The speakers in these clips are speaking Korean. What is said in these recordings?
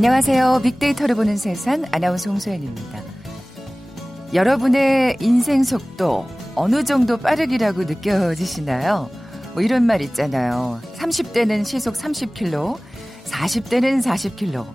안녕하세요. 빅데이터를 보는 세상 아나운서 홍소연입니다. 여러분의 인생 속도 어느 정도 빠르기라고 느껴지시나요? 뭐 이런 말 있잖아요. 30대는 시속 30km, 40대는 40km,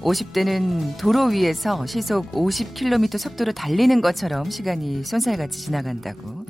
50대는 도로 위에서 시속 50km 속도로 달리는 것처럼 시간이 쏜살같이 지나간다고.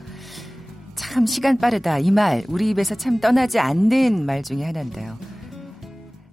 참 시간 빠르다. 이 말, 우리 입에서 참 떠나지 않는 말 중에 하나인데요.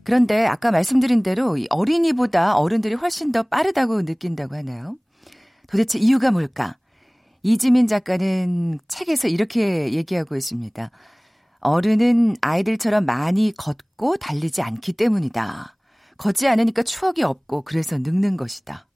그런데 아까 말씀드린 대로 어린이보다 어른들이 훨씬 더 빠르다고 느낀다고 하네요. 도대체 이유가 뭘까? 이지민 작가는 책에서 이렇게 얘기하고 있습니다. 어른은 아이들처럼 많이 걷고 달리지 않기 때문이다. 걷지 않으니까 추억이 없고 그래서 늙는 것이다.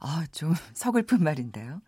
아, 좀 서글픈 말인데요.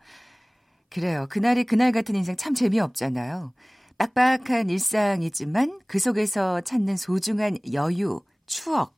그래요. 그날이 그날 같은 인생 참 재미없잖아요. 빡빡한 일상이지만 그 속에서 찾는 소중한 여유, 추억.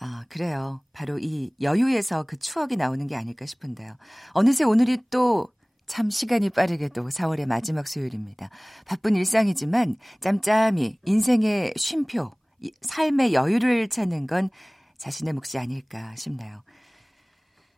아, 그래요. 바로 이 여유에서 그 추억이 나오는 게 아닐까 싶은데요. 어느새 오늘이 또 참 시간이 빠르게도 4월의 마지막 수요일입니다. 바쁜 일상이지만 짬짬이 인생의 쉼표, 삶의 여유를 찾는 건 자신의 몫이 아닐까 싶네요.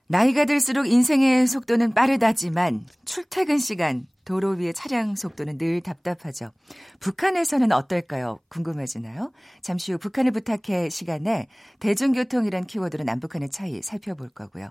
나이가 들수록 인생의 속도는 빠르다지만 출퇴근 시간 도로 위의 차량 속도는 늘 답답하죠. 북한에서는 어떨까요? 궁금해지나요? 잠시 후 북한을 부탁해 시간에 대중교통이란 키워드로 남북한의 차이 살펴볼 거고요.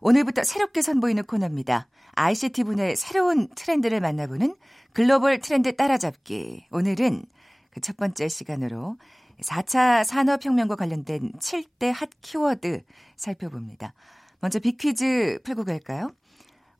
오늘부터 새롭게 선보이는 코너입니다. ICT 분야의 새로운 트렌드를 만나보는 글로벌 트렌드 따라잡기. 오늘은 그 첫 번째 시간으로 4차 산업혁명과 관련된 7대 핫 키워드 살펴봅니다. 먼저 빅퀴즈 풀고 갈까요?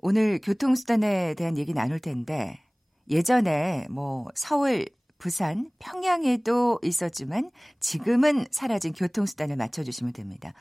오늘 교통수단에 대한 얘기 나눌 텐데 예전에 뭐 서울, 부산, 평양에도 있었지만 지금은 사라진 교통수단을 맞춰주시면 됩니다.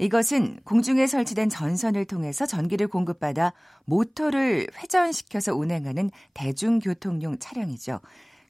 이것은 공중에 설치된 전선을 통해서 전기를 공급받아 모터를 회전시켜서 운행하는 대중교통용 차량이죠.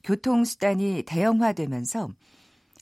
교통수단이 대형화되면서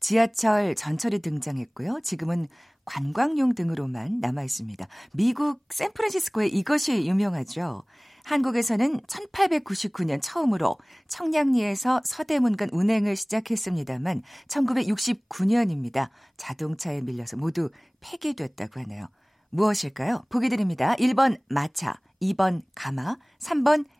지하철, 전철이 등장했고요. 지금은 관광용 등으로만 남아 있습니다. 미국 샌프란시스코에 이것이 유명하죠. 한국에서는 1899년 처음으로 청량리에서 서대문간 운행을 시작했습니다만 1969년입니다. 자동차에 밀려서 모두 폐기됐다고 하네요. 무엇일까요? 보기 드립니다. 1번 마차, 2번 가마, 3번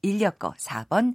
인력거, 4번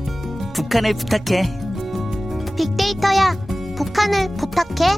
북한을 부탁해. 빅데이터야, 북한을 부탁해.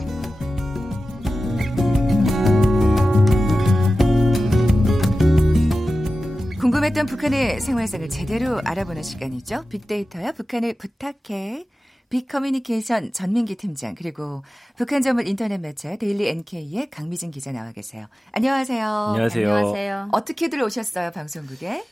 궁금했던 북한의 생활상을 제대로 알아보는 시간이죠. 빅데이터야, 북한을 부탁해. 빅커뮤니케이션 전민기 팀장 그리고 북한 전문 인터넷 매체 데일리 NK의 강미진 기자 나와 계세요. 안녕하세요. 안녕하세요. 안녕하세요. 어떻게들 오셨어요 방송국에?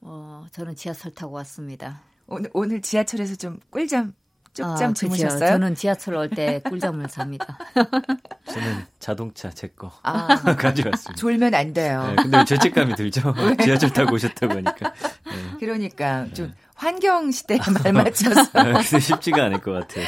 어, 저는 지하철 타고 왔습니다. 오늘 오늘 지하철에서 좀 꿀잠 쪽잠 아, 주무셨어요? 그죠. 저는 지하철 올 때 꿀잠을 잡니다. 저는 자동차 제 거 아, 가져왔습니다. 졸면 안 돼요. 네, 근데 죄책감이 들죠. 지하철 타고 오셨다고 하니까. 네. 그러니까 좀 환경 시대에 말 맞춰서 네, 근데 쉽지가 않을 것 같아요.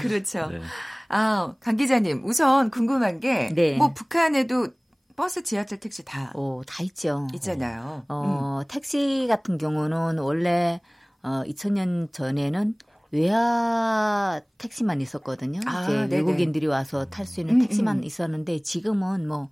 그렇죠. 네. 아, 강 기자님, 우선 궁금한 게, 네. 뭐, 북한에도 버스, 지하철, 택시 다 오, 다 있죠. 있잖아요. 음. 어, 택시 같은 경우는 원래 어, 2000년 전에는 외화 택시만 있었거든요. 아, 이제 네네. 외국인들이 와서 탈 수 있는 음, 택시만 음. 있었는데 지금은 뭐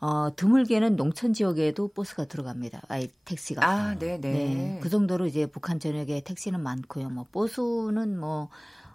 어, 드물게는 농촌 지역에도 버스가 들어갑니다. 아이 택시가. 아, 네네. 네, 그 정도로 이제 북한 전역에 택시는 많고요. 뭐 버스는 뭐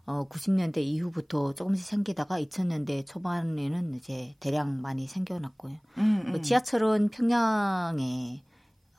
어, 90년대 이후부터 조금씩 생기다가 2000년대 초반에는 이제 대량 많이 생겨났고요. 음, 뭐 음. 지하철은 평양에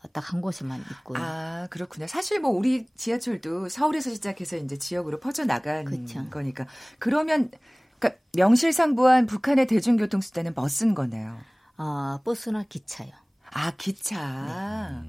딱 한 곳에만 있고요. 아, 그렇군요. 사실 뭐 우리 지하철도 서울에서 시작해서 이제 지역으로 퍼져 나간 그쵸. 거니까. 그러면, 그러니까 명실상부한 북한의 대중교통 수단은 버스인 거네요. 아, 버스나 기차요. 아, 기차.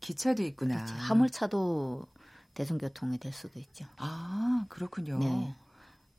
기차도 있구나. 그렇죠. 화물차도 대중교통이 될 수도 있죠. 아, 그렇군요. 네.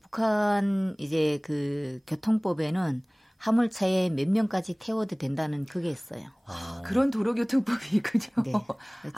북한 이제 그 교통법에는 화물차에 몇 명까지 태워도 된다는 그게 있어요. 아, 그런 도로교통법이 있군요. 네, 그렇죠.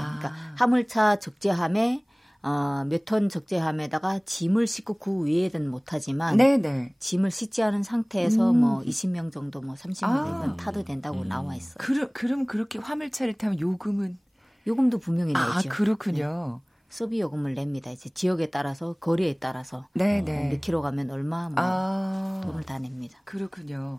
아. 그러니까 화물차 적재함에 어, 몇 톤 적재함에다가 짐을 싣고 그 위에는 못하지만 네네. 짐을 싣지 않은 상태에서 음. 뭐 20명 정도 뭐 30명 아. 정도 타도 된다고 음. 나와 있어요. 그럼 그럼 그렇게 화물차를 타면 요금은 요금도 분명히 아 내죠. 그렇군요. 소비 요금을 냅니다. 이제 지역에 따라서 거리에 따라서 네네. 몇 킬로 가면 얼마 뭐 아 돈을 다 냅니다. 그렇군요.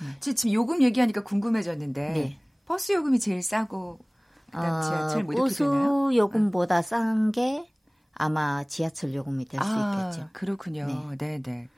네. 지- 지금 요금 얘기하니까 궁금해졌는데 네. 버스 요금이 제일 싸고 그다음 지하철 뭐 이렇게 버스 되나요? 요금보다 싼게 아마 지하철 요금이 될수아 있겠죠. 그렇군요. 네. 네네.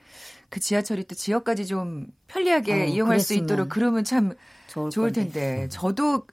그 지하철이 또 지역까지 좀 편리하게 어, 이용할 수 있도록 그러면 참 좋을, 좋을. 텐데 저도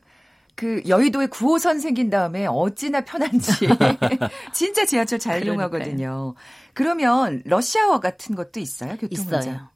그 여의도에 9호선 생긴 다음에 어찌나 편한지 진짜 지하철 잘 그러니까요. 이용하거든요. 그러면 러시아워 같은 것도 있어요? 있어요.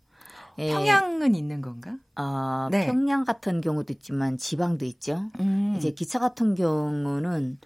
예, 평양은 있는 건가? 어, 네. 평양 같은 경우도 있지만 지방도 있죠. 음. 이제 기차 같은 경우는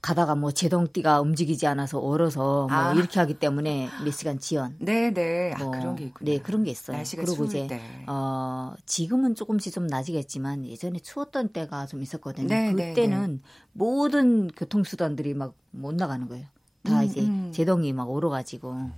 가다가 뭐 제동띠가 움직이지 않아서 얼어서 뭐 아. 이렇게 하기 때문에 몇 시간 지연. 네네. 아, 뭐, 그런 게 있군요. 네, 그런 게 있어요. 날씨가 그리고 이제 때. 어, 지금은 조금씩 좀 낮이겠지만 예전에 추웠던 때가 좀 있었거든요. 네, 네, 그때는 모든 교통 수단들이 막 못 나가는 거예요. 다 음, 이제 음. 제동이 막 얼어 가지고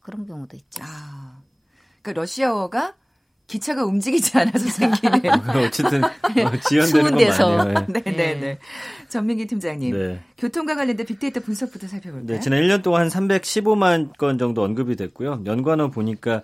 그런 경우도 있죠. 아. 그러니까 러시아어가 기차가 움직이지 않아서 생기는 어쨌든 어, 지연되는 추운 건 데서. 맞네요. 네. 네네 네. 전민기 팀장님. 네. 교통과 관련된 빅데이터 분석부터 살펴볼까요? 네, 지난 1년 동안 한 315만 건 정도 언급이 됐고요. 연관어 보니까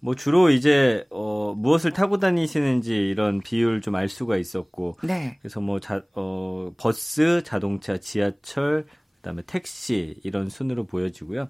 뭐 주로 이제 어 무엇을 타고 다니시는지 이런 비율 좀 알 수가 있었고 네. 그래서 뭐 자, 어, 버스, 자동차, 지하철, 그다음에 택시 이런 순으로 보여지고요.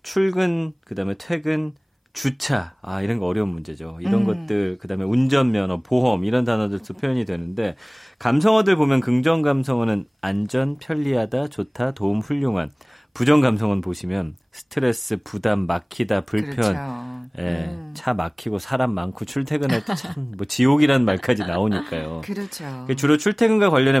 출근, 그다음에 퇴근, 주차, 아 이런 거 어려운 문제죠. 이런 음. 것들, 그다음에 운전면허, 보험 이런 단어들도 표현이 되는데 감성어들 보면 긍정 감성어는 안전, 편리하다, 좋다, 도움, 훌륭한. 부정 감성은 보시면 스트레스, 부담, 막히다, 불편, 그렇죠. 예, 음. 차 막히고 사람 많고 출퇴근할 때 참 뭐 지옥이라는 말까지 나오니까요. 그렇죠. 그게 주로 출퇴근과 관련해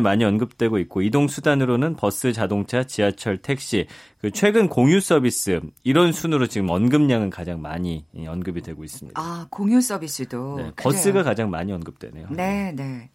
많이 언급되고 있고 이동 수단으로는 버스, 자동차, 지하철, 택시, 그 최근 공유 서비스 이런 순으로 지금 언급량은 가장 많이 예, 언급이 되고 있습니다. 아, 공유 서비스도. 네. 버스가 가장 많이 언급되네요. 네, 네.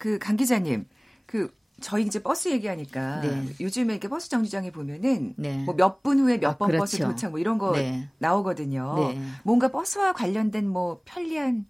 그 강 기자님, 그 저희 이제 버스 얘기하니까 네. 요즘에 이렇게 버스 정류장에 보면은 네. 뭐 몇 분 후에 몇 아, 번 버스 그렇죠. 도착 뭐 이런 거 네. 나오거든요. 네. 뭔가 버스와 관련된 뭐 편리한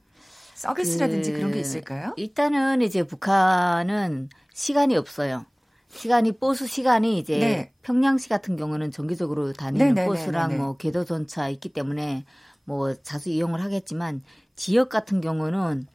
서비스라든지 그- 그런 게 있을까요? 일단은 이제 북한은 시간이 없어요. 시간이 버스 시간이 이제 네. 평양시 같은 경우는 정기적으로 다니는 버스랑. 뭐 궤도 전차 있기 때문에 뭐 자주 이용을 하겠지만 지역 같은 경우는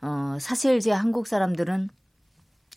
어 사실 이제 한국 사람들은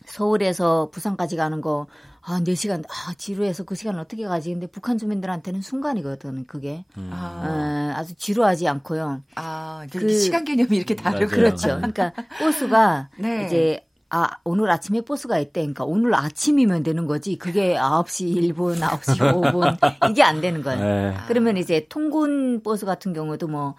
서울에서 부산까지 가는 거 아, 4시간 아, 지루해서 그 시간 어떻게 가지? 근데 북한 주민들한테는 순간이거든, 그게. 아, 어, 아주 지루하지 않고요. 아, 그 그- 시간 개념이 이렇게 다르고. 그렇죠. 그러니까 버스가 네. 이제 아 오늘 아침에 버스가 있대. 그러니까 오늘 아침이면 되는 거지. 그게 9시 1분, 9시 5분 이게 안 되는 거예요. 네. 그러면 이제 통근 버스 같은 경우도 뭐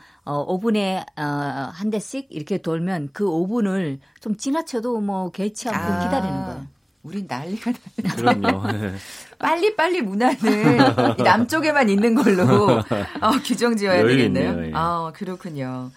어, 5분에 어, 한 대씩 이렇게 돌면 그 5분을 좀 지나쳐도 뭐 개의치 않고 아, 기다리는 거예요. 우린 난리가 나. 그럼요. 네. 빨리 빨리 문화는 이 남쪽에만 있는 걸로 어, 규정 지어야 되겠네요. 있네요, 예. 아, 그렇군요.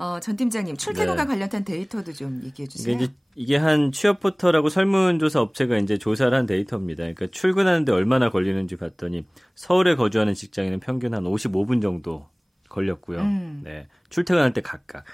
어, 전 팀장님, 출퇴근과 네. 관련된 데이터도 좀 얘기해 주세요. 이게, 이제 이게 한 취업 포털하고 설문조사 업체가 이제 조사를 한 데이터입니다. 그러니까 출근하는데 얼마나 걸리는지 봤더니 서울에 거주하는 직장인은 평균 한 55분 정도 걸렸고요. 음. 네. 출퇴근할 때 각각.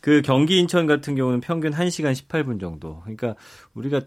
그 경기 인천 같은 경우는 평균 1시간 18분 정도. 그러니까 우리가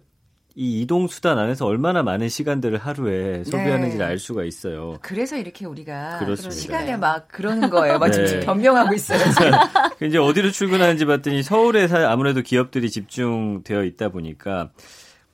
이 이동 수단 안에서 얼마나 많은 시간들을 하루에 소비하는지를 알 수가 있어요. 그래서 이렇게 우리가 그렇습니다. 시간에 막 그러는 거예요. 막 네. 지금 변명하고 있어요. 이제 어디로 출근하는지 봤더니 서울에 사- 아무래도 기업들이 집중되어 있다 보니까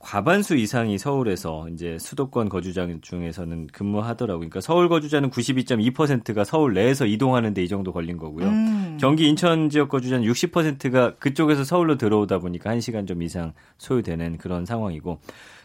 과반수 이상이 서울에서 이제 수도권 거주자 중에서는 근무하더라고요. 그러니까 서울 거주자는 92.2%가 서울 내에서 이동하는데 이 정도 걸린 거고요. 음. 경기 인천 지역 거주자는 60%가 그쪽에서 서울로 들어오다 보니까 1시간 좀 이상 소요되는 그런 상황이고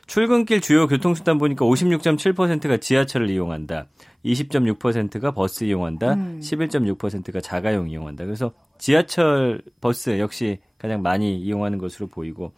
출근길 주요 교통수단 보니까 56.7%가 지하철을 이용한다. 20.6%가 버스 이용한다. 음. 11.6%가 자가용 이용한다. 그래서 지하철, 버스 역시 가장 많이 이용하는 것으로 보이고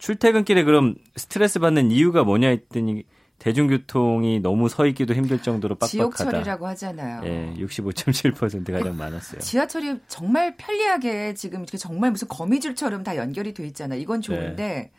출퇴근길에 그럼 스트레스 받는 이유가 뭐냐 했더니 대중교통이 너무 서 있기도 힘들 정도로 빡빡하다. 지옥철이라고 하잖아요. 예, 65.7% 가장 많았어요. 지하철이 정말 편리하게 지금 이렇게 정말 무슨 거미줄처럼 다 연결이 돼 있잖아. 이건 좋은데 네.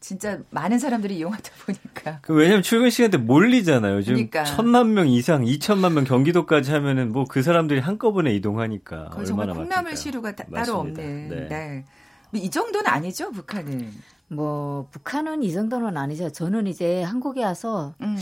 진짜 많은 사람들이 이용하다 보니까 그 왜냐면 출근 시간 때 몰리잖아요. 지금 그러니까. 천만 명 이상, 이천만 명 경기도까지 하면은 뭐 그 사람들이 한꺼번에 이동하니까 거의 정말 콩나물? 시루가 따, 맞습니다. 로 없는. 네. 네. 뭐이 정도는 아니죠, 북한은. 뭐 북한은 이 정도는 아니죠. 저는 이제 한국에 와서 음.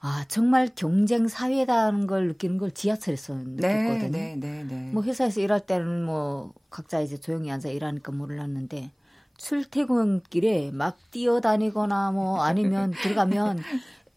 아 정말 경쟁 사회다는 걸 느끼는 걸 지하철에서 네, 느꼈거든요. 네, 네, 네. 뭐 회사에서 일할 때는 뭐 각자 이제 조용히 앉아 일하니까 몰랐는데 출퇴근길에 막 뛰어다니거나 뭐 아니면 들어가면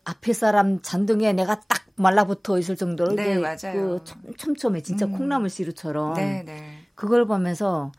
앞에 사람 잔등에 내가 딱 말라붙어 있을 정도로 네, 이제 맞아요. 그 촘- 촘촘해 진짜 음. 콩나물 시루처럼 네, 네. 그걸 보면서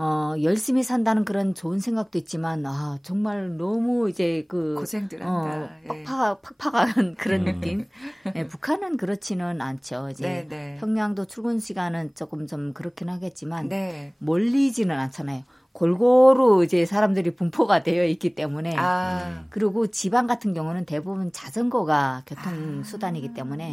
어 열심히 산다는 그런 좋은 생각도 있지만 아 정말 너무 이제 그 고생들 어, 한다. 예. 팍팍, 팍팍한 그런 음. 느낌. 예, 북한은 그렇지는 않죠. 이제 네, 네. 평양도 출근 시간은 조금 좀 그렇긴 하겠지만 네. 멀리지는 않잖아요. 골고루 이제 사람들이 분포가 되어 있기 때문에 아. 그리고 지방 같은 경우는 대부분 자전거가 교통 아. 수단이기 때문에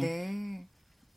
네.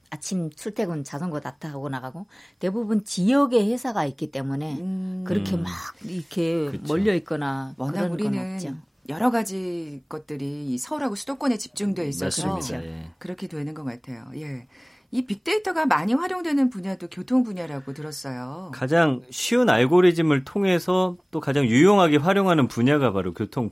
아침 출퇴근 자전거 다 타고 나가고 대부분 지역에 회사가 있기 때문에 음. 그렇게 음. 막 이렇게 그쵸. 몰려 있거나 워낙 그런 건 우리는 없죠. 여러 가지 것들이 이 서울하고 수도권에 집중돼 있어서 맞습니다. 예. 그렇게 되는 것 같아요. 예. 이 빅데이터가 많이 활용되는 분야도 교통 분야라고 들었어요. 가장 쉬운 알고리즘을 통해서 또 가장 유용하게 활용하는 분야가 바로 교통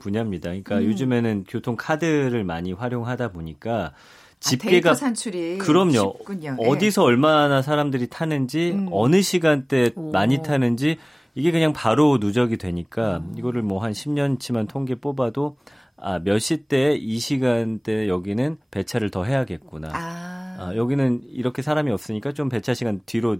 분야입니다. 그러니까 음. 요즘에는 교통 카드를 많이 활용하다 보니까 집계가 산출이 그럼요. 쉽군요. 예. 어디서 얼마나 사람들이 타는지 음. 어느 시간대 오. 많이 타는지 이게 그냥 바로 누적이 되니까 음. 이거를 뭐 한 10년치만 통계 뽑아도 아, 몇 시대 이 시간대 여기는 배차를 더 해야겠구나. 아, 아, 여기는 이렇게 사람이 없으니까 좀 배차 시간 뒤로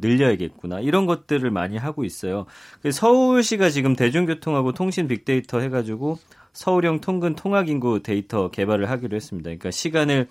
늘려야겠구나. 이런 것들을 많이 하고 있어요. 그래서 서울시가 지금 대중교통하고 통신 빅데이터 해가지고 서울형 통근 통학 인구 데이터 개발을 하기로 했습니다. 그러니까 시간을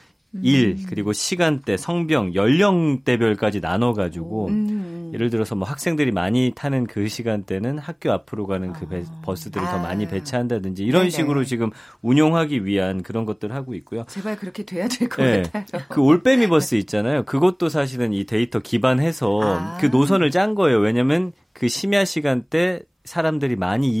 일 그리고 시간대, 성별, 연령대별까지 나눠가지고 음. 예를 들어서 뭐 학생들이 많이 타는 그 시간대는 학교 앞으로 가는 그 배- 버스들을 더 아. 많이 배차한다든지 이런 네네. 식으로 지금 운용하기 위한 그런 것들을 하고 있고요. 제발 그렇게 돼야 될 것 네. 같아요. 그 올빼미 버스 있잖아요. 그것도 사실은 이 데이터 기반해서 아. 그 노선을 짠 거예요. 왜냐면 그 심야 시간대 사람들이 많이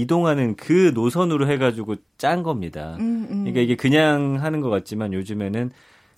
이동하는 그 노선으로 해가지고 짠 겁니다. 음, 음. 그러니까 이게 그냥 하는 것 같지만 요즘에는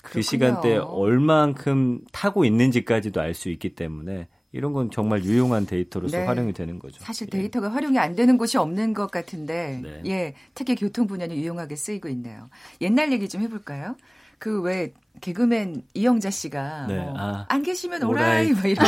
그 그렇군요. 시간대에 얼만큼 타고 있는지까지도 알 수 있기 때문에 이런 건 정말 유용한 데이터로서 네. 활용이 되는 거죠. 사실 예. 데이터가 활용이 안 되는 곳이 없는 것 같은데, 네. 예, 특히 교통 분야는 유용하게 쓰이고 있네요. 옛날 얘기 좀 해볼까요? 그 왜 개그맨 이영자 씨가 네, 뭐, 아. 안 계시면 오라이. 오라이 뭐 이런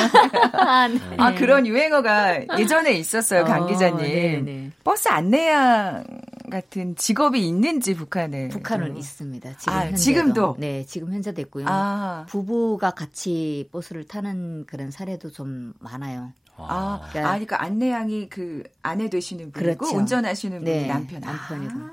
아, 네. 아 그런 유행어가 예전에 있었어요 강 어, 기자님. 네, 네. 버스 안내양 같은 직업이 있는지 북한에 북한은 좀. 있습니다. 지금 아, 현재도. 지금도? 네, 지금 현재 됐고요. 아, 부부가 같이 버스를 타는 그런 사례도 좀 많아요. 아, 그러니까- 아, 그러니까 안내양이 그 아내 되시는 분이고 그렇죠. 운전하시는 분이 네, 남편. 남편이고. 아,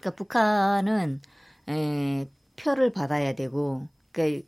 그러니까 북한은 에, 표를 받아야 되고, 그러니까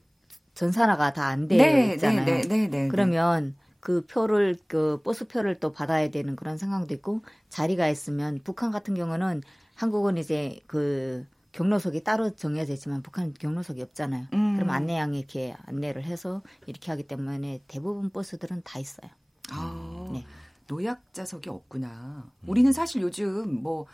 전산화가 다 안 되어 네, 있잖아요. 네, 네, 네, 네. 그러면 그 표를 그 버스 표를 또 받아야 되는 그런 상황도 있고 자리가 있으면 북한 같은 경우는 한국은 이제 그 경로석이 따로 정해져 있지만 북한은 경로석이 없잖아요. 음. 그럼 안내양이 이렇게 안내를 해서 이렇게 하기 때문에 대부분 버스들은 다 있어요. 아, 네. 노약자석이 없구나. 우리는 사실 요즘 뭐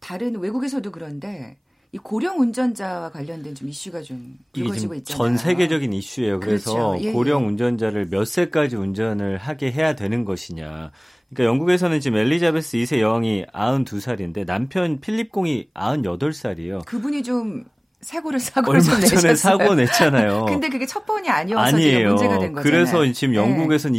다른 외국에서도 그런데 이 고령 운전자와 관련된 좀 이슈가 좀 불거지고 있잖아요. 전 세계적인 이슈예요. 그래서 그렇죠. 예, 예. 고령 운전자를 몇 세까지 운전을 하게 해야 되는 것이냐. 그러니까 영국에서는 지금 엘리자베스 2세 여왕이 92살인데 남편 필립 공이 98살이에요. 그분이 좀 사고를 사고를 얼마 좀 전에. 사고 냈잖아요. 근데 그게 첫 번이 아니어서 아니에요. 문제가 된 거잖아요. 그래서 지금 네. 영국에서는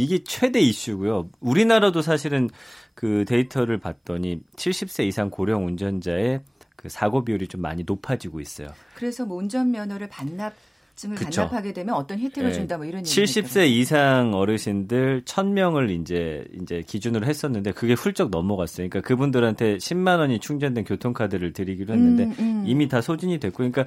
이게 최대 이슈고요. 우리나라도 사실은 그 데이터를 봤더니 70세 이상 고령 운전자의 그 사고 비율이 좀 많이 높아지고 있어요. 그래서 뭐 운전면허를 반납 증을 그쵸. 반납하게 되면 어떤 혜택을 예, 준다 뭐 이런 얘기 70세 이상 어르신들 1000명을 이제 이제 기준으로 했었는데 그게 훌쩍 넘어갔어요. 그러니까 그분들한테 10만 원이 충전된 교통카드를 드리기로 했는데 음, 음. 이미 다 소진이 됐고 그러니까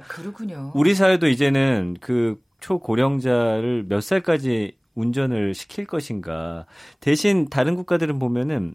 그렇군요. 우리 사회도 이제는 그 초고령자를 몇 살까지 운전을 시킬 것인가. 대신 다른 국가들은 보면은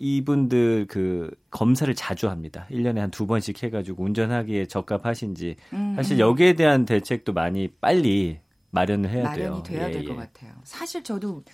이분들 그 검사를 자주 합니다. 1년에 한 두 번씩 해가지고 운전하기에 적합하신지 음, 사실 음. 여기에 대한 대책도 많이 빨리 마련을 해야 돼요. 마련이 돼야 예, 될것 예. 같아요. 사실 저도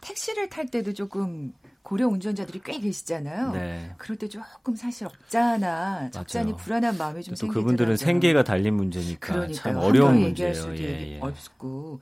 택시를 탈 때도 조금 고령 운전자들이 꽤 계시잖아요. 네. 그럴 때 조금 사실 없잖아. 적잖이. 불안한 마음이 좀또 생기더라고요. 그분들은 생계가 달린 문제니까 그러니까요. 참 어려운 문제예요. 수도 예, 예. 없고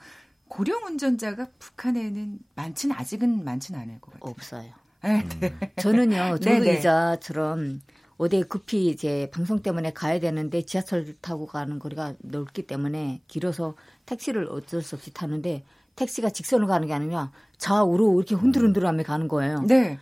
고령 운전자가 북한에는 많지는 아직은 많지는 않을 것 같아요. 없어요. 네, 음. 네. 저는요, 네, 네. 기자처럼 어디 급히 이제 방송 때문에 가야 되는데 지하철 타고 가는 거리가 넓기 때문에 길어서 택시를 어쩔 수 없이 타는데 택시가 직선으로 가는 게 아니라 좌우로 이렇게 흔들흔들하며 가는 거예요. 네.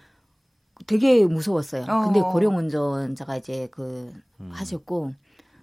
되게 무서웠어요. 어. 근데 고령 운전자가 이제 그 하셨고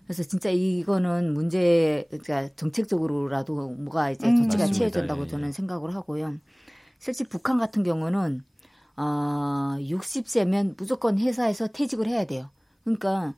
그래서 진짜 이거는 문제 그러니까 정책적으로라도 뭐가 이제 음. 조치가 맞습니다. 취해진다고 예, 예. 저는 생각을 하고요. 실제 북한 같은 경우는 아 60세면 무조건 회사에서 퇴직을 해야 돼요. 그러니까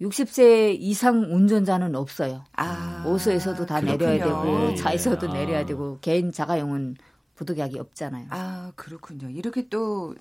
60세 이상 운전자는 없어요. 아. 오수에서도 다 그렇군요. 내려야 되고 예, 예. 차에서도 아. 내려야 되고 개인 자가용은 부득이하게 없잖아요. 아, 그렇군요. 이렇게 또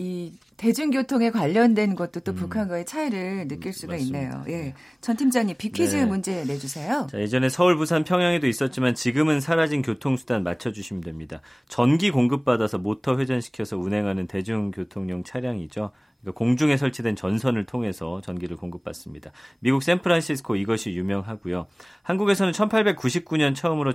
이 대중교통에 관련된 것도 또 음. 북한과의 차이를 느낄 수가 맞습니다. 있네요. 예. 전 팀장님 비퀴즈 네. 문제 내주세요. 자, 예전에 서울, 부산, 평양에도 있었지만 지금은 사라진 교통수단 맞춰주시면 됩니다. 전기 공급받아서 모터 회전시켜서 운행하는 대중교통용 차량이죠. 그러니까 공중에 설치된 전선을 통해서 전기를 공급받습니다. 미국 샌프란시스코 이것이 유명하고요. 한국에서는 1899년 처음으로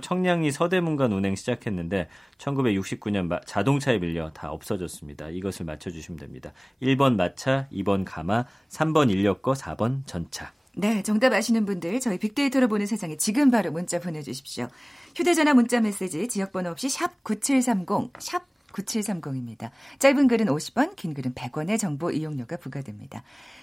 청량리 서대문간 운행 시작했는데 1969년 마- 자동차에 밀려 다 없어졌습니다. 이것을 맞춰주시면 됩니다. 1번 마차, 2번 가마, 3번 인력거, 4번 전차. 네, 정답 아시는 분들 저희 빅데이터로 보는 세상에 지금 바로 문자 보내주십시오. 휴대전화 문자 메시지 지역번호 없이 샵 9730, 샵 9730입니다. 짧은 글은 50원, 긴 글은 100원의 정보 이용료가 부과됩니다.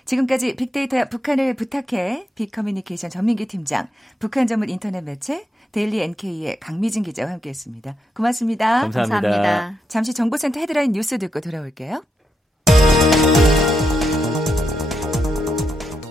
지금까지 빅데이터 북한을 부탁해 빅커뮤니케이션 전민기 팀장, 북한 전문 인터넷 매체 데일리 NK의 강미진 기자와 함께했습니다. 고맙습니다. 감사합니다. 잠시 정보센터 헤드라인 뉴스 듣고 돌아올게요.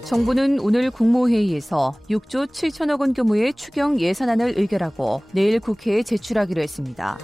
정부는 오늘 국무회의에서 6조 7천억 원 규모의 추경 예산안을 의결하고 내일 국회에 제출하기로 했습니다.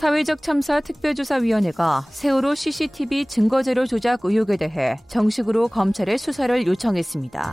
사회적 참사 특별조사위원회가 세월호 CCTV 증거자료 조작 의혹에 대해 정식으로 검찰에 수사를 요청했습니다.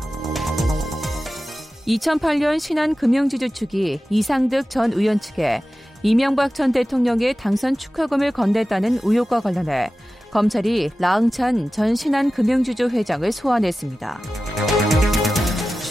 2008년 신한 금융지주 측이 이상득 전 의원 측에 이명박 전 대통령의 당선 축하금을 건넸다는 의혹과 관련해 검찰이 라응찬 전 신한 금융지주 회장을 소환했습니다.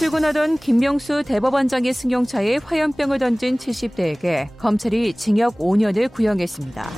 출근하던 김명수 대법원장의 승용차에 화염병을 던진 70대에게 검찰이 징역 5년을 구형했습니다.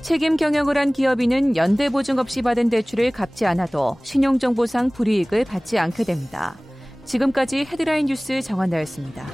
책임 경영을 한 기업인은 연대 보증 없이 받은 대출을 갚지 않아도 신용정보상 불이익을 받지 않게 됩니다. 지금까지 헤드라인 뉴스 정한나였습니다.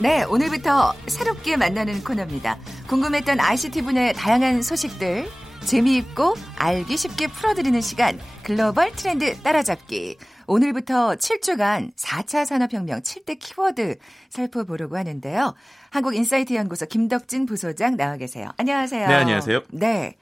네, 오늘부터 새롭게 만나는 코너입니다. 궁금했던 ICT 분야의 다양한 소식들 재미있고 알기 쉽게 풀어드리는 시간 글로벌 트렌드 따라잡기. 오늘부터 7주간 4차 산업혁명 7대 키워드 살펴보려고 하는데요. 한국인사이트 연구소 김덕진 부소장 나와 계세요. 안녕하세요. 네, 안녕하세요. 네.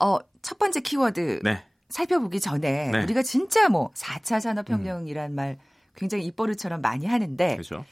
어, 첫 번째 키워드 네. 살펴보기 전에 네. 우리가 진짜 뭐 4차 산업혁명이란 말 굉장히 입버릇처럼 많이 하는데 그렇죠.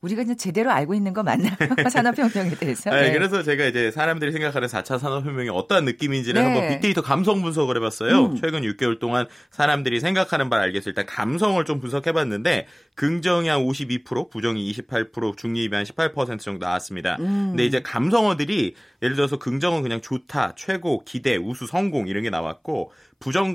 우리가 이제 제대로 알고 있는 거 맞나요? 산업혁명에 대해서. 네, 그래서 제가 이제 사람들이 생각하는 4차 산업혁명이 어떠한 느낌인지를 네. 한번 빅데이터 감성 분석을 해봤어요. 음. 최근 6개월 동안 사람들이 생각하는 바를 알겠어 일단 감성을 좀 분석해봤는데 긍정이 한 52%, 부정이 28%, 중립이 한 18% 정도 나왔습니다. 음. 근데 이제 감성어들이 예를 들어서 긍정은 그냥 좋다, 최고, 기대, 우수, 성공 이런 게 나왔고 부정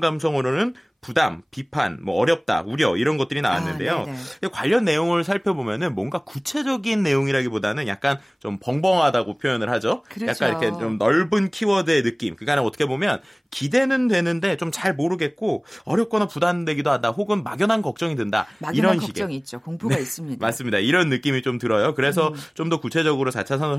감성어로는 부담, 비판, 뭐 어렵다, 우려 이런 것들이 나왔는데요. 아, 네네. 근데 관련 내용을 살펴보면은 뭔가 구체적인 내용이라기보다는 약간 좀 벙벙하다고 표현을 하죠. 그렇죠. 약간 이렇게 좀 넓은 키워드의 느낌. 그러니까 어떻게 보면 기대는 되는데 좀 잘 모르겠고 어렵거나 부담되기도 하다. 혹은 막연한 걱정이 든다. 막연한 이런 걱정이 식의. 있죠. 공포가 있습니다. 맞습니다. 이런 느낌이 좀 들어요. 그래서 음. 좀더 구체적으로 4차 산업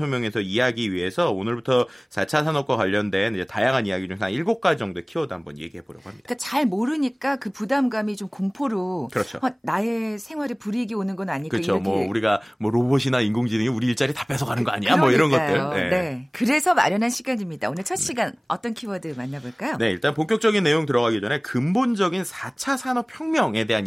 혁명에서 이야기 위해서 오늘부터 4차 산업과 관련된 다양한 이야기 중에 한 7가지 정도의 키워드 한번 얘기해 보려고 합니다. 그러니까 잘 모르니까 하니까 그 부담감이 좀 공포로 그렇죠. 어, 나의 생활에 불이익이 오는 건 아닐까 그렇죠. 이렇게 뭐 우리가 뭐 로봇이나 인공지능이 우리 일자리 다 뺏어가는 거 아니야? 뭐 이런 그러니까요. 것들. 네. 그래서 마련한 시간입니다. 오늘 첫 시간 어떤 키워드 만나볼까요? 네, 일단 본격적인 내용 들어가기 전에 근본적인 4차 산업혁명에 대한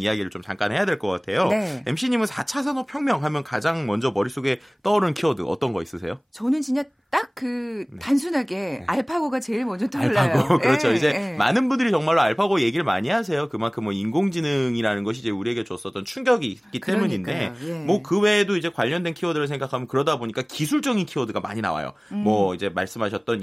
이야기를 좀 잠깐 해야 될 것 같아요. 네. MC님은 4차 산업혁명 하면 가장 먼저 머릿속에 떠오르는 키워드 어떤 거 있으세요? 저는 진짜 딱그 단순하게 알파고가 제일 먼저 떠올라요. 네. 알파고. 그렇죠. 예, 이제 예. 많은 분들이 정말로 알파고 얘기를 많이 하세요. 그만큼 뭐 인공지능이라는 것이 이제 우리에게 줬었던 충격이 있기 때문인데. 예. 뭐그 외에도 이제 관련된 키워드를 생각하면 그러다 보니까 기술적인 키워드가 많이 나와요. 음. 뭐 이제 말씀하셨던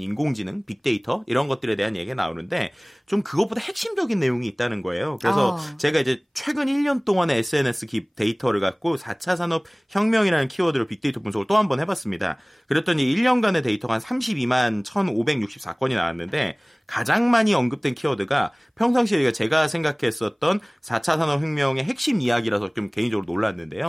인공지능, 빅데이터 이런 것들에 대한 얘기가 나오는데 좀 그것보다 핵심적인 내용이 있다는 거예요. 그래서 아. 제가 이제 최근 1년 동안의 SNS 기 데이터를 갖고 4차 산업 혁명이라는 키워드로 빅데이터 분석을 또 한 번 해봤습니다. 그랬더니 1년간의 데이터가 한 32만 1,564건이 나왔는데 가장 많이 언급된 키워드가 평상시에 제가 생각했었던 4차 산업혁명의 핵심 이야기라서 좀 개인적으로 놀랐는데요.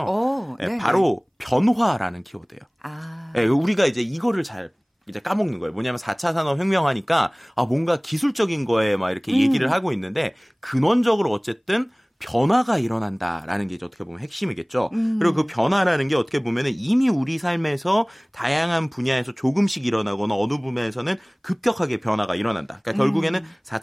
오, 예, 네, 바로 변화라는 키워드예요. 아. 예, 우리가 이제 이거를 잘 이제 까먹는 거예요. 뭐냐면 4차 산업 혁명 하니까 아 뭔가 기술적인 거에 막 이렇게 얘기를 하고 있는데 근원적으로 어쨌든 변화가 일어난다라는 게 이제 어떻게 보면 핵심이겠죠. 그리고 그 변화라는 게 어떻게 보면은 이미 우리 삶에서 다양한 분야에서 조금씩 일어나거나 어느 부분에서는 급격하게 변화가 일어난다. 그러니까 결국에는 4차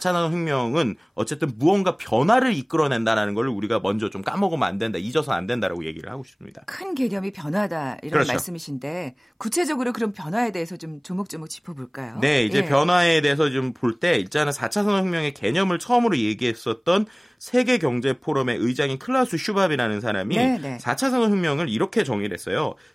산업혁명은 어쨌든 무언가 변화를 이끌어낸다라는 걸 우리가 먼저 좀 까먹으면 안 된다, 잊어서 안 된다라고 얘기를 하고 싶습니다. 큰 개념이 변화다 이런 그렇죠. 말씀이신데 구체적으로 그럼 변화에 대해서 좀 조목조목 짚어볼까요? 네, 이제 예. 변화에 대해서 좀 볼 때 일단은 4차 산업혁명의 개념을 처음으로 얘기했었던 세계 경제 포럼의 의장인 클라우스 슈밥이라는 사람이 네, 네. 4차 산업혁명을 이렇게 정의를 했어요.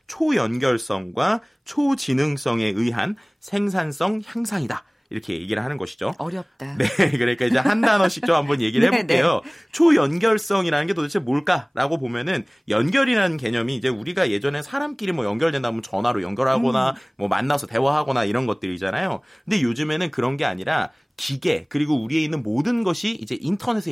초연결성과 초지능성에 의한 생산성 향상이다. 이렇게 얘기를 하는 것이죠. 어렵다. 네, 그러니까 이제 한 단어씩 좀 한번 얘기를 네, 해볼게요. 초연결성이라는 게 도대체 뭘까라고 보면은 연결이라는 개념이 이제 우리가 예전에 사람끼리 뭐 연결된다면 전화로 연결하거나 음. 뭐 만나서 대화하거나 이런 것들이잖아요. 근데 요즘에는 그런 게 아니라 기계 그리고 우리에 있는 모든 것이 이제 인터넷에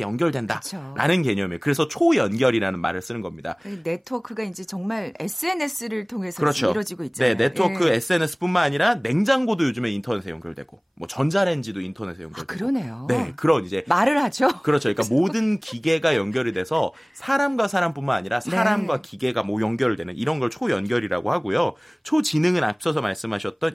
연결된다라는 개념이에요. 그래서 초연결이라는 말을 쓰는 겁니다. 그 네트워크가 이제 정말 SNS를 통해서 그렇죠. 이루어지고 있잖아요. 네, 네트워크 예. SNS뿐만 아니라 냉장고도 요즘에 인터넷에 연결되고, 뭐 전자레인지도 인터넷에 연결되고. 아, 그러네요. 네, 그런 이제 말을 하죠. 그렇죠. 그러니까 모든 기계가 연결이 돼서 사람과 사람뿐만 아니라 사람과 네. 기계가 뭐 연결되는 이런 걸 초연결이라고 하고요. 초지능은 앞서서 말씀하셨던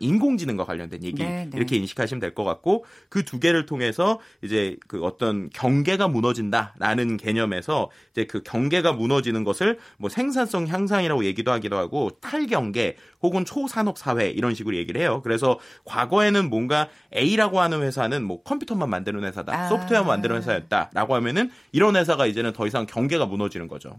인공지능과 관련된 얘기 네, 네. 이렇게 인식하시면 될 것 같고 그두 개를 통해서 이제 그 어떤 경계가 무너진다라는 개념에서 이제 그 경계가 무너지는 것을 뭐 생산성 향상이라고 얘기도 하기도 하고 탈경계 혹은 초산업 사회 이런 식으로 얘기를 해요. 그래서 과거에는 뭔가 A라고 하는 회사는 뭐 컴퓨터만 만드는 회사다, 아. 소프트웨어 만드는 회사였다라고 하면은 이런 회사가 이제는 더 이상 경계가 무너지는 거죠.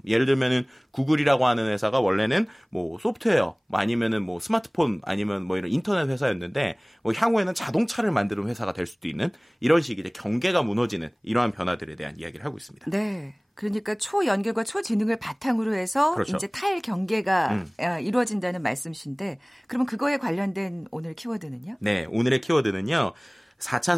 예를 들면은 구글이라고 하는 회사가 원래는 뭐 소프트웨어 뭐 아니면은 뭐 스마트폰 아니면 뭐 이런 인터넷 회사였는데 뭐 향후에는 자동차를 만드는 회사가 될 수도 있는 이런 식의 이제 경계가 무너지는 이러한 변화들에 대한 이야기를 하고 있습니다. 네. 그러니까 초연결과 초지능을 바탕으로 해서 그렇죠. 이제 탈경계가 음. 아, 이루어진다는 말씀이신데 그러면 그거에 관련된 오늘 키워드는요? 네, 오늘의 키워드는요. 4차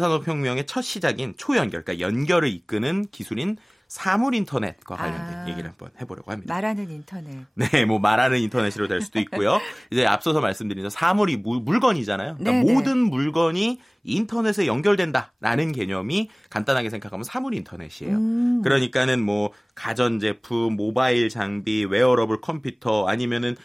산업혁명의 첫 시작인 초연결, 그러니까 연결을 이끄는 기술인 사물 인터넷과 관련된 아. 얘기를 한번 해보려고 합니다. 말하는 인터넷. 네, 뭐 말하는 인터넷으로 될 수도 있고요. 이제 앞서서 말씀드린 사물이 무- 물건이잖아요. 그러니까 네네. 모든 물건이 인터넷에 연결된다라는 개념이 간단하게 생각하면 사물 인터넷이에요. 음. 그러니까는 뭐 가전제품, 모바일 장비, 웨어러블 컴퓨터 아니면은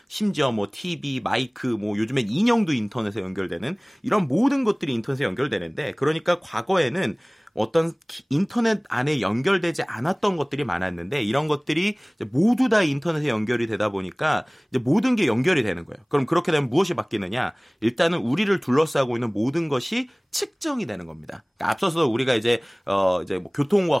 심지어 뭐 TV, 마이크, 뭐 요즘엔 인형도 인터넷에 연결되는 이런 모든 것들이 인터넷에 연결되는데 그러니까 과거에는 어떤 기- 인터넷 안에 연결되지 않았던 것들이 많았는데 이런 것들이 모두 다 인터넷에 연결이 되다 보니까 이제 모든 게 연결이 되는 거예요. 그럼 그렇게 되면 무엇이 바뀌느냐? 일단은 우리를 둘러싸고 있는 모든 것이 측정이 되는 겁니다. 그러니까 앞서서 우리가 이제 어 이제 뭐 교통과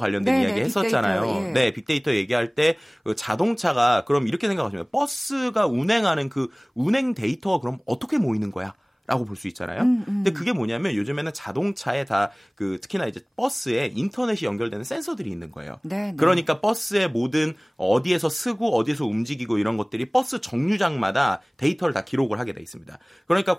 관련된 네네, 이야기 했었잖아요. 빅데이터, 예. 네, 빅데이터 얘기할 때 그 자동차가 그럼 이렇게 생각하시면 버스가 운행하는 그 운행 데이터가 그럼 어떻게 모이는 거야? 라고 볼 수 있잖아요. 음, 음. 근데 그게 뭐냐면 요즘에는 자동차에 다 그 특히나 이제 버스에 인터넷이 연결되는 센서들이 있는 거예요. 네, 네. 그러니까 버스의 모든 어디에서 쓰고 어디에서 움직이고 이런 것들이 버스 정류장마다 데이터를 다 기록을 하게 돼 있습니다. 그러니까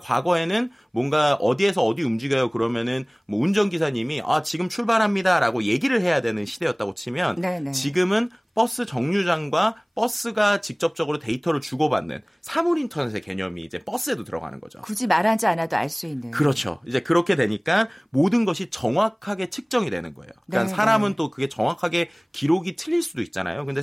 과거에는 뭔가 어디에서 어디 움직여요 그러면은 뭐 운전기사님이 아 지금 출발합니다라고 얘기를 해야 되는 시대였다고 치면 네, 네. 지금은 버스 정류장과 버스가 직접적으로 데이터를 주고받는 사물 인터넷의 개념이 이제 버스에도 들어가는 거죠. 굳이 말하지 않아도 알 수 있는. 그렇죠. 이제 그렇게 되니까 모든 것이 정확하게 측정이 되는 거예요. 그러니까 네, 사람은 네. 또 그게 정확하게 기록이 틀릴 수도 있잖아요. 근데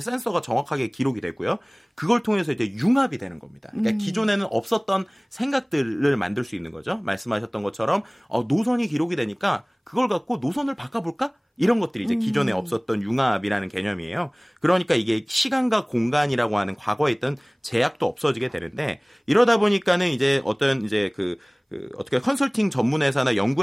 센서가 정확하게 기록이 되고요. 그걸 통해서 이제 융합이 되는 겁니다. 그러니까 음. 기존에는 없었던 생각들을 만들 수 있는 거죠. 말씀하셨던 것처럼 어, 노선이 기록이 되니까 그걸 갖고 노선을 바꿔볼까? 이런 것들이 이제 기존에 음. 없었던 융합이라는 개념이에요. 그러니까 이게 시간과 공간이라고 하는 과거에 있던 제약도 없어지게 되는데 이러다 보니까는 이제 어떤 이제 그, 그 어떻게 컨설팅 전문 회사나 연구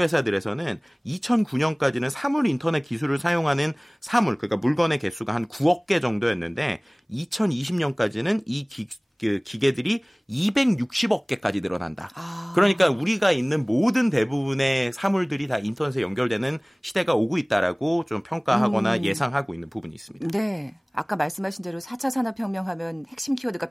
회사들에서는 2009년까지는 사물 인터넷 기술을 사용하는 사물 그러니까 물건의 개수가 한 9억 개 정도였는데 2020년까지는 이 기, 그 기계들이 260억 개까지 늘어난다. 아. 그러니까 우리가 있는 모든 대부분의 사물들이 다 인터넷에 연결되는 시대가 오고 있다라고 좀 평가하거나 음. 예상하고 있는 부분이 있습니다. 네. 아까 말씀하신 대로 4차 산업혁명 하면 핵심 키워드가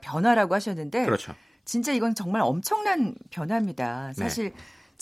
변화라고 하셨는데 그렇죠. 진짜 이건 정말 엄청난 변화입니다. 네. 사실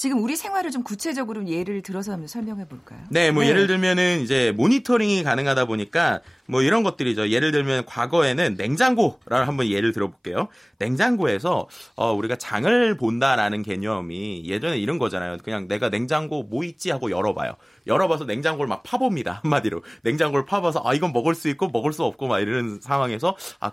지금 우리 생활을 좀 구체적으로 예를 들어서 한번 설명해 볼까요? 네, 뭐 예를 들면은 이제 모니터링이 가능하다 보니까 뭐 이런 것들이죠. 예를 들면 과거에는 냉장고를 한번 예를 들어볼게요. 냉장고에서 어 우리가 장을 본다라는 개념이 예전에 이런 거잖아요. 그냥 내가 냉장고 뭐 있지 하고 열어봐요. 열어봐서 냉장고를 막 파봅니다. 한마디로 냉장고를 파봐서 아 이건 먹을 수 있고 먹을 수 없고 막 이런 상황에서 아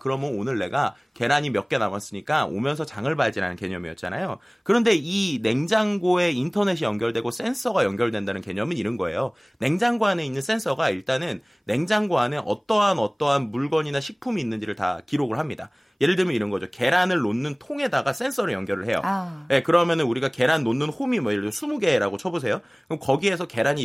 그러면 오늘 내가 계란이 몇 개 남았으니까 오면서 장을 봐야지라는 개념이었잖아요. 그런데 이 냉장고에 인터넷이 연결되고 센서가 연결된다는 개념은 이런 거예요. 냉장고 안에 있는 센서가 일단은 냉장고 안에 어떠한 어떠한 물건이나 식품이 있는지를 다 기록을 합니다. 예를 들면 이런 거죠. 계란을 놓는 통에다가 센서를 연결을 해요. 아. 네, 그러면은 우리가 계란 놓는 홈이 뭐 예를 들어 20개라고 쳐보세요. 그럼 거기에서 계란이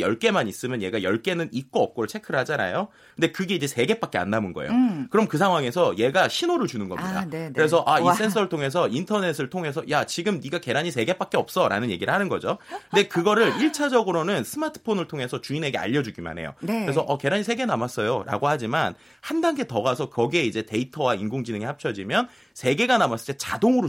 10개만 있으면 얘가 10개는 있고 없고를 체크를 하잖아요. 근데 그게 이제 3개밖에 안 남은 거예요. 음. 그럼 그 상황에서 얘가 신호를 주는 겁니다. 아. 그래서 아, 이 와. 센서를 통해서 인터넷을 통해서 야, 지금 네가 계란이 3개밖에 없어라는 얘기를 하는 거죠. 근데 그거를 1차적으로는 스마트폰을 통해서 주인에게 알려주기만 해요. 네. 그래서 어, 계란이 3개 남았어요라고 하지만 한 단계 더 가서 거기에 이제 데이터와 인공지능이 합쳐 지면 3개가 남았을 때 자동으로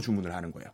주문을 하는 거예요.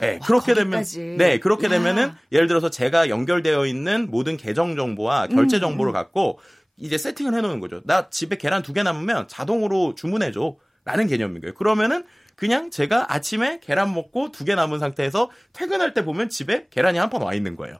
네, 그렇게 거기까지. 되면 네, 그렇게 야. 되면은 예를 들어서 제가 연결되어 있는 모든 계정 정보와 결제 음, 정보를 갖고 이제 세팅을 해 놓는 거죠. 나 집에 계란 두 개 남으면 자동으로 주문해 줘. 라는 개념인 거예요. 그러면은 그냥 제가 아침에 계란 먹고 두 개 남은 상태에서 퇴근할 때 보면 집에 계란이 한 판 와 있는 거예요.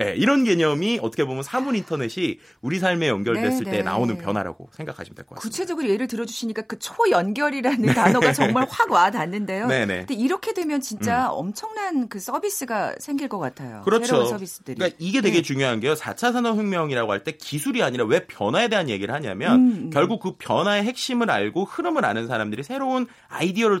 예, 이런 개념이 어떻게 보면 사물 인터넷이 우리 삶에 연결됐을 네, 때 네. 나오는 변화라고 생각하시면 될 것 같습니다. 구체적으로 예를 들어주시니까 그 초연결이라는 단어가 정말 확 와닿는데요. 네 네. 근데 이렇게 되면 진짜 엄청난 그 서비스가 생길 것 같아요. 그렇죠. 서비스들이. 그러니까 이게 되게 네. 중요한 게요. 4차 산업혁명이라고 할 때 기술이 아니라 왜 변화에 대한 얘기를 하냐면 음, 음. 결국 그 변화의 핵심을 알고 흐름을 아는 사람들이 새로운 아이디어를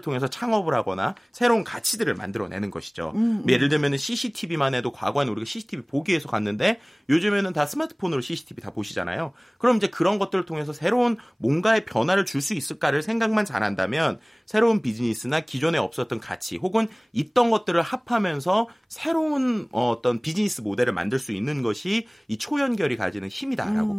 통해서 창업을 하거나 새로운 가치들을 만들어내는 것이죠. 음, 음. 예를 들면 CCTV만 해도 과거에는 우리가 CCTV 보기 위해서 갔는데 요즘에는 다 스마트폰으로 CCTV 다 보시잖아요. 그럼 이제 그런 것들을 통해서 새로운 뭔가의 변화를 줄 수 있을까를 생각만 잘한다면 새로운 비즈니스나 기존에 없었던 가치 혹은 있던 것들을 합하면서 새로운 어, 어떤 비즈니스 모델을 만들 수 있는 것이 이 초연결이 가지는 힘이다라고 음.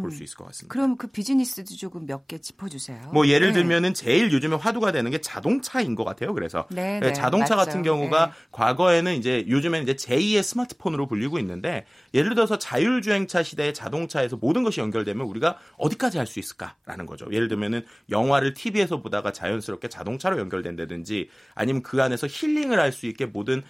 볼수 있을 것 같습니다. 그럼 그 비즈니스도 조금 몇 개 짚어주세요. 뭐 예를 네. 들면은 제일 요즘에 화두가 되는 게 자동차인 것 같아요. 그래서 네, 네, 네, 자동차 맞죠. 같은 경우가 네. 과거에는 이제 요즘에는 이제 제2의 스마트폰으로 불리고 있는데 예를 들어서 자율주행차 시대의 자동차에서 모든 것이 연결되면 우리가 어디까지 할 수 있을까라는 거죠. 예를 들면은 영화를 TV에서 보다가 자연스럽게 자동차로 연결된다든지 아니면 그 안에서 힐링을 할 수 있게 모든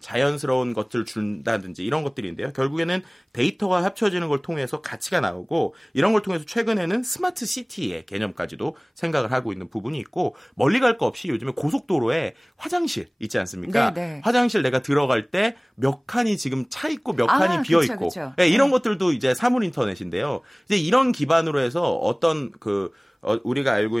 자연스러운 것들을 준다든지 이런 것들인데요. 결국에는 데이터가 합쳐지는 걸 통해서 가치가 나오고 이런 걸 통해서 최근에는 스마트 시티의 개념까지도 생각을 하고 있는 부분이 있고 멀리 갈 거 없이 요즘에 고속도로에 화장실 있지 않습니까? 네, 네. 화장실 내가 들어갈 때 몇 칸이 지금 차 있고 몇 아, 칸이 비어 그쵸, 있고 그쵸. 네, 이런 네. 것들도 이제 사물 인터넷인데요. 이제 이런 기반으로 해서 어떤 그 어, 우리가 알고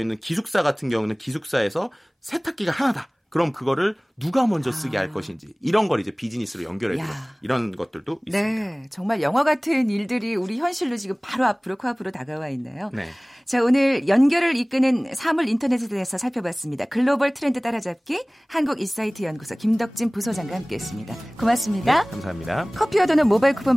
있는 기숙사 같은 경우는 기숙사에서 세탁기가 하나다. 그럼 그거를 누가 먼저 쓰게 할 아. 것인지 이런 걸 이제 비즈니스로 연결해주고 야. 이런 것들도 있습니다. 네, 정말 영화 같은 일들이 우리 현실로 지금 바로 앞으로 코앞으로 다가와 있네요. 네. 자, 오늘 연결을 이끄는 사물 인터넷에 대해서 살펴봤습니다. 글로벌 트렌드 따라잡기 한국 인사이트 연구소 김덕진 부소장과 함께했습니다. 고맙습니다. 네, 감사합니다. 커피와 도넛 모바일 쿠폰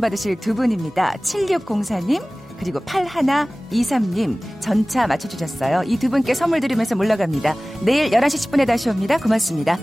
받으실 두 분입니다. 7604님 그리고 8123님 전차 맞춰주셨어요. 이 두 분께 선물 드리면서 물러갑니다. 내일 11시 10분에 다시 옵니다. 고맙습니다.